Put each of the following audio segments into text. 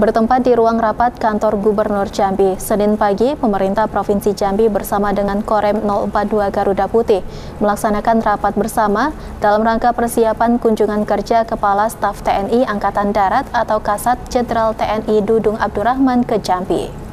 bertempat di ruang rapat kantor Gubernur Jambi. Senin pagi, pemerintah Provinsi Jambi bersama dengan Korem 042 Garuda Putih melaksanakan rapat bersama dalam rangka persiapan kunjungan kerja Kepala Staf TNI Angkatan Darat atau Kasat Jenderal TNI Dudung Abdurrahman ke Jambi.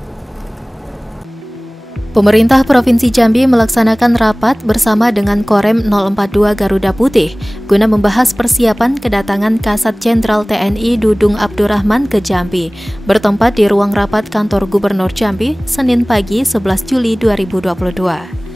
Pemerintah Provinsi Jambi melaksanakan rapat bersama dengan Korem 042 Garuda Putih guna membahas persiapan kedatangan Kasat Jenderal TNI Dudung Abdurrahman ke Jambi, bertempat di ruang rapat kantor Gubernur Jambi, Senin pagi 11 Juli 2022.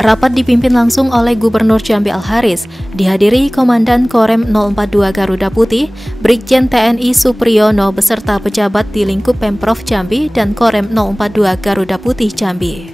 Rapat dipimpin langsung oleh Gubernur Jambi Al-Haris, dihadiri Komandan Korem 042 Garuda Putih, Brigjen TNI Supriyono beserta pejabat di lingkup Pemprov Jambi dan Korem 042 Garuda Putih Jambi.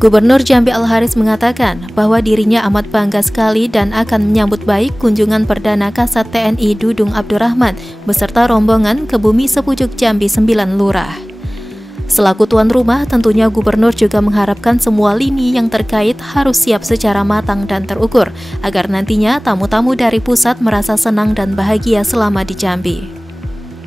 Gubernur Jambi Al-Haris mengatakan bahwa dirinya amat bangga sekali dan akan menyambut baik kunjungan Perdana Kasat TNI Dudung Abdurrahman beserta rombongan ke bumi sepucuk Jambi 9 Lurah. Selaku tuan rumah, tentunya gubernur juga mengharapkan semua lini yang terkait harus siap secara matang dan terukur, agar nantinya tamu-tamu dari pusat merasa senang dan bahagia selama di Jambi.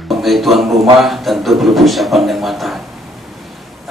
Sebagai tuan rumah tentu perlu persiapan yang matang.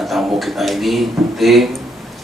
Nah, tamu kita ini penting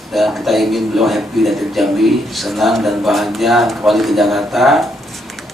dan kita ingin beliau happy dan Jambi, senang dan bahagia kembali ke Jakarta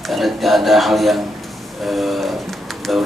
karena tidak ada hal yang eh,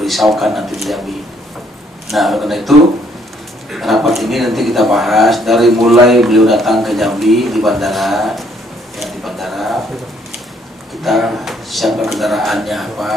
risaukan nanti di Jambi. Nah, karena itu rapat ini nanti kita bahas dari mulai beliau datang ke Jambi di bandara ya di bandara. Kita siapkan kendaraannya apa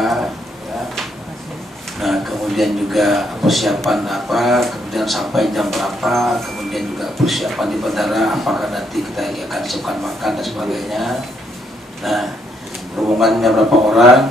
ya. nah kemudian juga persiapan apa kemudian sampai jam berapa kemudian juga persiapan di bandara apakah nanti kita akan siapkan makan dan sebagainya. Nah rombongannya berapa orang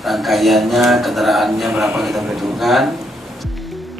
rangkaiannya kendaraannya berapa kita butuhkan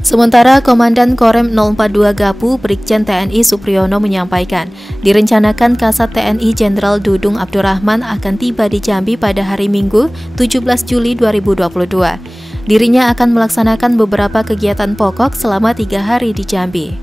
Sementara Komandan Korem 042 Gapu Brigjen TNI Supriyono menyampaikan, direncanakan Kasat TNI Jenderal Dudung Abdurrahman akan tiba di Jambi pada hari Minggu 17 Juli 2022. Dirinya akan melaksanakan beberapa kegiatan pokok selama tiga hari di Jambi.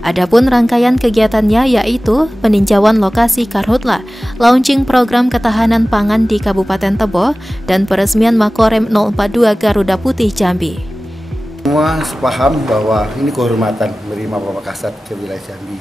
Adapun rangkaian kegiatannya yaitu peninjauan lokasi Karhutla, launching program ketahanan pangan di Kabupaten Tebo, dan peresmian Makorem 042 Garuda Putih Jambi. Semua sepaham bahwa ini kehormatan menerima Bapak Kasat ke wilayah Jambi.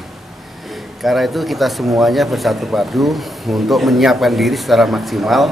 Karena itu kita semuanya bersatu padu untuk menyiapkan diri secara maksimal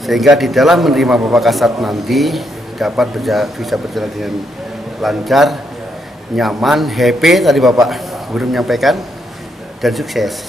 sehingga di dalam menerima Bapak Kasat nanti dapat berja bisa berjalan dengan lancar, nyaman, happy tadi Bapak belum menyampaikan dan sukses.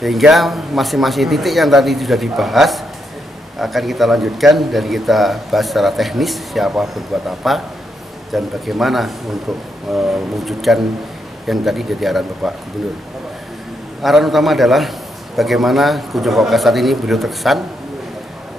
Sehingga masing-masing titik yang tadi sudah dibahas akan kita lanjutkan dan kita bahas secara teknis siapa berbuat apa dan bagaimana untuk uh, mewujudkan yang tadi jadi arahan Bapak Gubernur. Arahan utama adalah bagaimana kunjung Bapak saat ini beliau terkesan,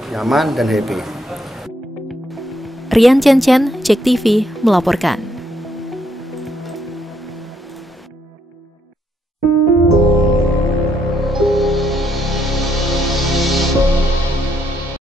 nyaman, dan happy. Rian Chen Chen, Cek TV, melaporkan.